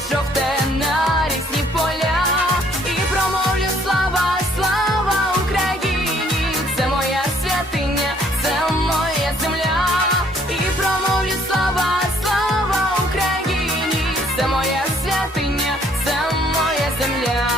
сонце жовте на різні поля, і промовлю слава, слава Україні, це моя святиня, це моя земля, і промовлю слава, слава Україні, це моя святиня, це моя земля.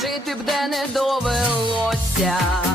Жити б де не довелося.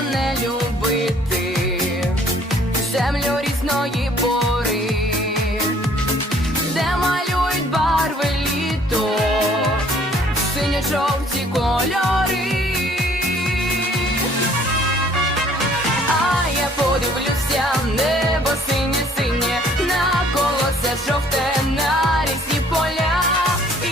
не любити землю різної.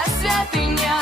моя святиня.